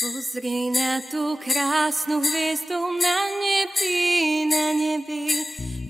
Pozri na tú krásnu hviezdu na nebi, na nebi.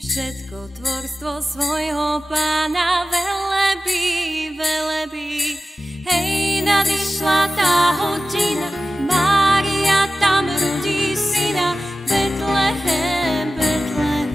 Všetko tvorstvo svojho pána velebí, velebí. Hej, nadišla tá hodina, Mária tam rodí syna, Betlehem, Betlehem.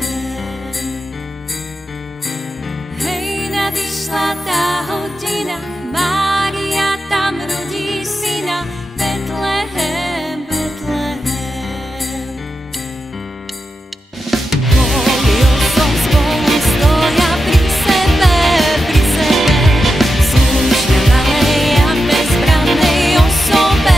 Hej, nadišla tá